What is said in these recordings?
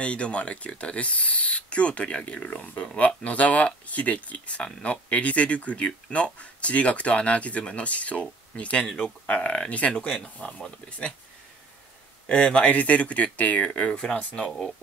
はい、どうも荒木歌です。今日取り上げる論文は、野沢秀樹さんのエリゼ・ルクリュの地理学とアナーキズムの思想、2006, あ2006年のものですね。えーまあ、エリゼ・ルクリュっていうフランスの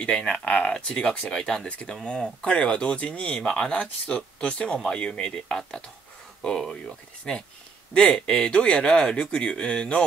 偉大なあ地理学者がいたんですけども、彼は同時に、まあ、アナーキストとしてもまあ有名であったというわけですね。で、えーどうやらルクリュの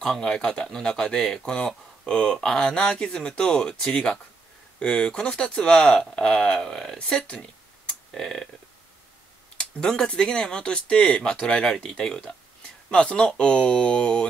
考え方の中で、このアナーキズムと地理学、この2つはセットに、えー分割できないものとして、まあ、捉えられていたようだ。まあ、その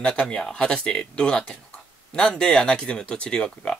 中身は果たしてどうなってるのか。なんでアナーキズムと地理学が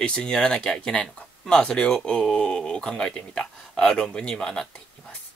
一緒にならなきゃいけないのか。まあ、それを考えてみた論文に今なっています。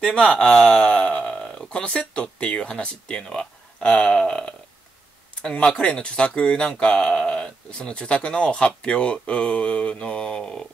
で、まあ、このセットっていう話っていうのは、あまあ、彼の著作なんか、その著作の発表の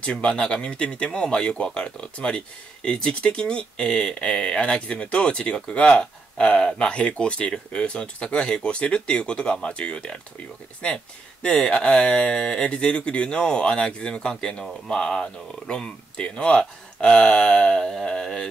順番なんか見てみても、まあ、よくわかると。つまり、え時期的に、えーえアナーキズムと地理学が、あまあ、並行している。その著作が並行しているっていうことが、まあ、重要であるというわけですね。で、えエリゼ・ルクリューのアナーキズム関係の、まあ、あの、論っていうのは、あ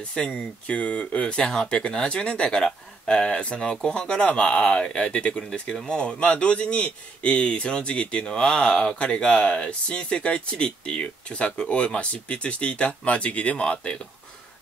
19 1870年代から、えーその後半から、まあ、出てくるんですけども、まあ、同時に、えーその時期っていうのは、彼が新世界地理っていう著作を、まあ、執筆していた、まあ、時期でもあったよと。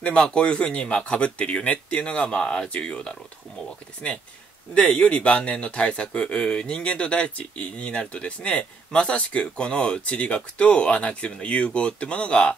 で、まあ、こういうふうに、まあ、被ってるよねっていうのが、まあ、重要だろうと思うわけですね。で、より晩年の対策、人間と大地になるとですね、まさしくこの地理学とアナーキズムの融合ってものが、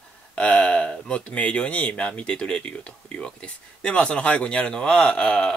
もっと明瞭に、まあ、見て取れるよというわけです。で、まあ、その背後にあるのは、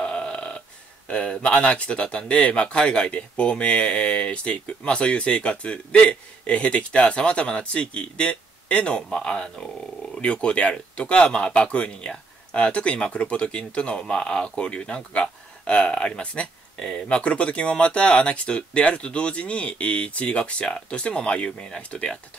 えーまあ、アナーキストだったんで、まあ、海外で亡命していく、まあ、そういう生活で、えー経てきた様々な地域で、への、まあ、あの、旅行であるとか、まあ、バクーニンや、あ特に、まあ、クロポトキンとの、まあ、交流なんかが、あありますね。えーまあ、クロポトキンはまたアナキストであると同時に、地理学者としても、まあ、有名な人であったと。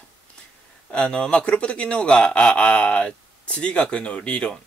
あの、まあ、クロポトキンの方が、ああ地理学の理論、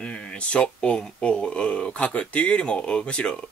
うん、書をを書くっていうよりも、むしろ、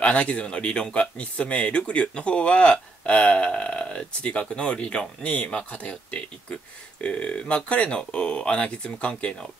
アナキズムの理論家に努め、ルクリュの方は、地理学の理論に、まあ、偏っていく。まあ、彼のアナキズム関係の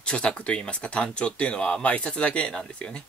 著作といいますか、単調っていうのは、まあ、一冊だけなんですよね。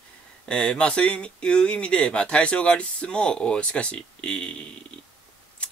えーまあ、そういう意味で、まあ、対象がありつつも、しかし、いい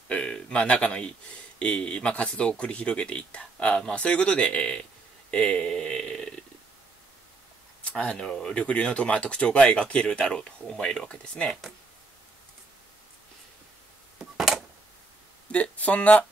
えーまあ、仲のいい、まあ、活動を繰り広げていった。あまあ、そういうことで、えーえーあの、緑流のとまあ特徴が描けるだろうと思えるわけですね。で、そんな、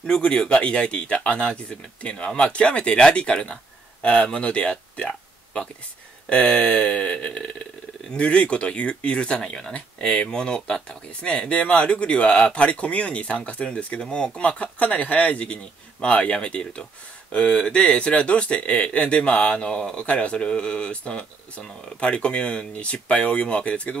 ルグリュが抱いていたアナーキズムっていうのは、まあ、極めてラディカルなあものであったわけです。えー、ぬるいことをゆ許さないようなね、えーものだったわけですね。で、まあ、ルグリはパリコミューンに参加するんですけども、まあ、かかなり早い時期に、まあ、辞めていると。で、それはどうして、えーで、まあ、あの、彼はそれを、その、その、パリコミューンに失敗を読むわけですけど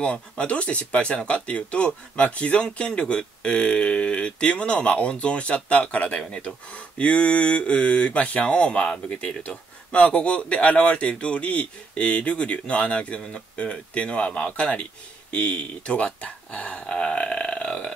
も、まあ、どうして失敗したのかっていうと、まあ、既存権力、えーっていうものを、まあ、温存しちゃったからだよね、という、うまあ、批判を、まあ、向けていると。まあ、ここで現れている通り、えールグリュのアナーキズムの、うーっていうのは、まあ、かなり、いい尖った、あ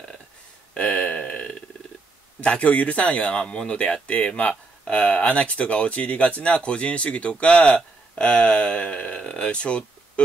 えー妥協を許さないようなものであって、まあ、あアナキストが陥りがちな個人主義とか、あ小う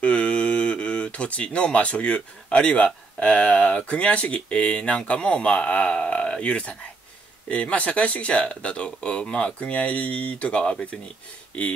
う土地の、まあ、所有、あるいは、あ組合主義、えーなんかも、まあ、あー許さない。えーまあ、社会主義者だと、まあ、組合とかは別に、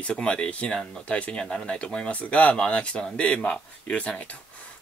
そこまで非難の対象にはならないと思いますが、まあ、アナキストなんで、まあ、許さない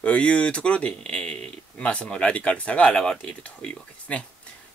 というところで、えーまあ、そのラディカルさが現れているというわけですね。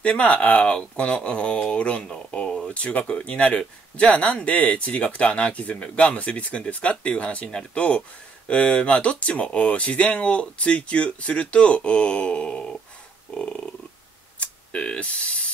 で、まあ、この論の中学になる、じゃあなんで地理学とアナーキズムが結びつくんですかっていう話になると、えまあ、どっちも自然を追求すると、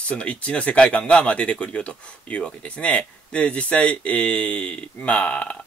その一致の世界観がまあ出てくるよというわけですね。で、実際、えーまあ、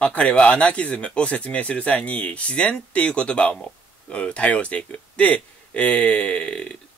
まあ、彼はアナキズムを説明する際に自然っていう言葉をもうう多用していく。で、えー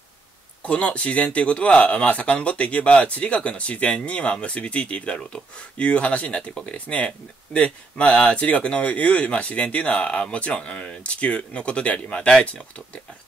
この自然ということは、まあ、遡っていけば、地理学の自然に、まあ、結びついているだろうという話になっていくわけですね。で、まあ、地理学の言う、まあ、自然というのは、もちろん、うん、地球のことであり、まあ、大地のことである。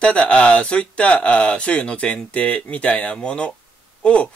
ただ、あそういったあ所有の前提みたいなものを、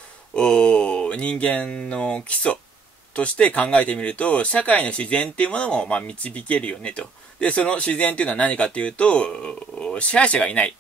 人間の基礎として考えてみると、社会の自然っていうものも、まあ、導けるよねと。で、その自然っていうのは何かっていうと、支配者がいない。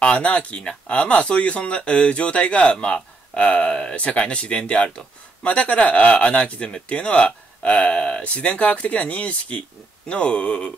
アナーキーな。あまあ、そういうそんな、状態が、まあ、あ社会の自然であると。まあ、だから、あアナーキズムっていうのは、あ自然科学的な認識の、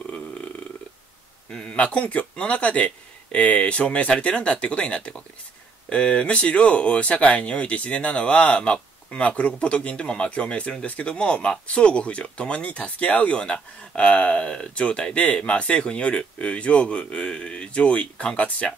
まあ、根拠の中で、えー、証明されてるんだってことになっていくわけです。えー、むしろ、社会において自然なのは、まあ、まあ、クロコポトキンともまあ共鳴するんですけども、まあ、相互扶助、共に助け合うようなあ状態で、まあ、政府による上部、上位管轄者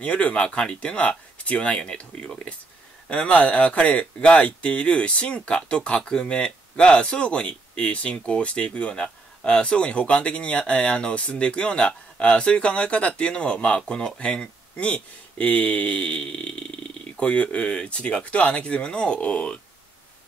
によるまあ管理っていうのは必要ないよねというわけです。まあ、彼が言っている進化と革命が相互に進行していくような、相互に補完的にあの進んでいくような、そういう考え方っていうのも、まあ、この辺に、えー、こういう地理学とアナキズムの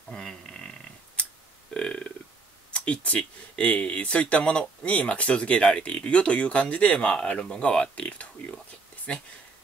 うん一致、えー、そういったものに、まあ、基礎づけられているよという感じで、まあ、論文が終わっているというわけですね。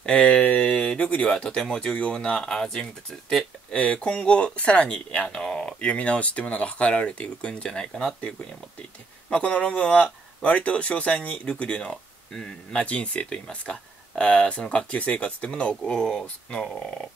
えー、ルグリはとても重要な人物で、えー、今後さらにあの読み直しというものが図られていくんじゃないかなというふうに思っていて、まあ、この論文は割と詳細にルクリュの、うんまあ、人生といいますかあその学級生活というものをの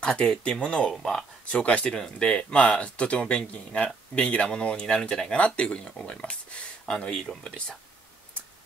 過程っていうものを、まあ、紹介してるので、まあ、とても便利な、便利なものになるんじゃないかなっていうふうに思います。あの、いい論文でした。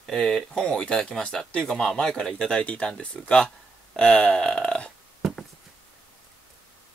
えー、本をいただきました。というか、まあ、前からいただいていたんですが、え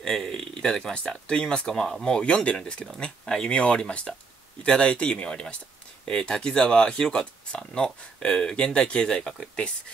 ー、いただきました。と言いますか、まあ、もう読んでるんですけどね、あ読み終わりました。いただいて読み終わりました。えー、滝沢博和さんの、えー、現代経済学です。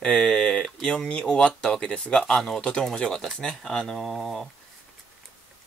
えー、読み終わったわけですが、あの、とても面白かったですね。あの、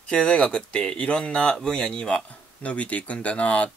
経済学っていろんな分野に今伸びていくんだな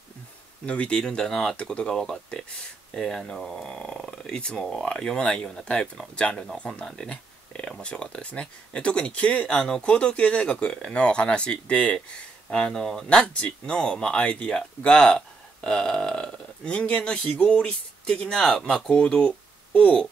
伸びているんだなってことが分かって、えー、あのー、いつもは読まないようなタイプのジャンルの本なんでね、えー、面白かったですね。え特にあの行動経済学の話で、あのナッジの、まあ、アイディアがあ人間の非合理的な、まあ、行動を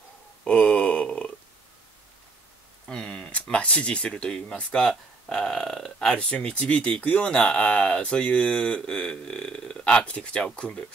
うん、まあ、支持するといいますか、あある種導いていくような、あそういうアーキテクチャを組む。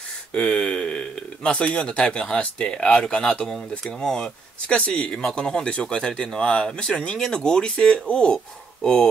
まあ、そういうようなタイプの話ってあるかなと思うんですけども、しかし、まあ、この本で紹介されているのは、むしろ人間の合理性を、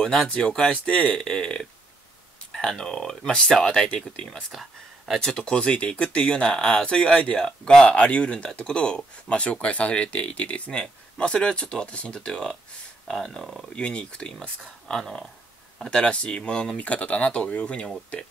ナッジを介して、えー、あの、まあ、示唆を与えていくといいますか、ちょっとこづいていくっていうような、あそういうアイデアがあり得るんだってことを、まあ、紹介されていてですね、まあ、それはちょっと私にとっては、あの、ユニークと言いますか、あの、新しいものの見方だなというふうに思って、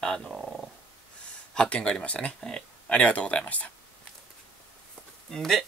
あの、発見がありましたね。はい。ありがとうございました。で、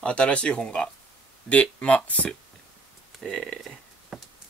新しい本が出ます。えー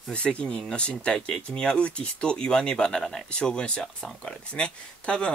無責任の身体系、君はウーティスと言わねばならない。小文社さんからですね。多分、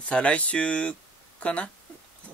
再来週かな？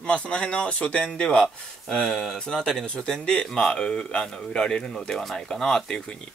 まあ、その辺の書店では、うん、その辺りの書店で、まあ、あの売られるのではないかなっていうふうに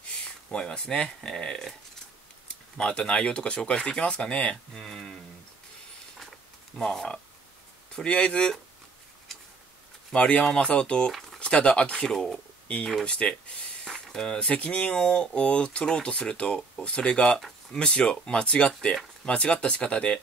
思いますね。えー、まあ、あと内容とか紹介していきますかね。うん。まあ、とりあえず、丸山正夫と北田明宏を引用して、うん、責任を取ろうとすると、それがむしろ間違って、間違った仕方で、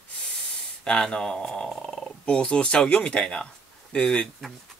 あのー、暴走しちゃうよみたいな。で、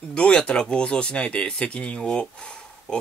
どうやったら暴走しないで責任を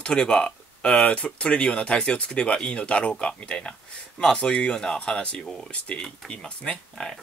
取れば、取れるような体制を作ればいいのだろうかみたいな。まあそういうような話をしていますね。はい。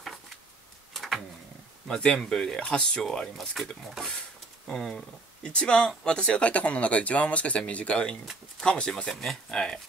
うんまあ、全部で8章ありますけども。うん一番、私が書いた本の中で一番もしかしたら短いかもしれませんね。はい。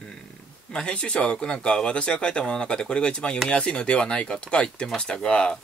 うん。まあ、編集者はなんか私が書いたものの中でこれが一番読みやすいのではないかとか言ってましたが、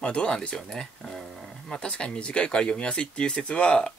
まあどうなんでしょうね。うん。まあ確かに短いから読みやすいっていう説は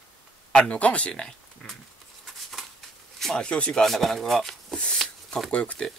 あるのかもしれない。うん。まあ表紙がなかなかかっこよくて、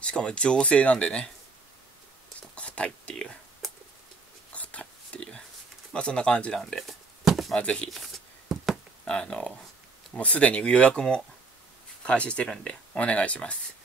しかも情勢なんでね、硬いっていう。硬い。っていう。まあそんな感じなんで、まあぜひ、あの、もうすでに予約も開始してるんで、お願いします。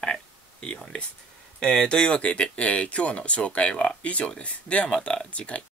はい。いい本です。えー、というわけで、えー、今日の紹介は以上です。ではまた次回。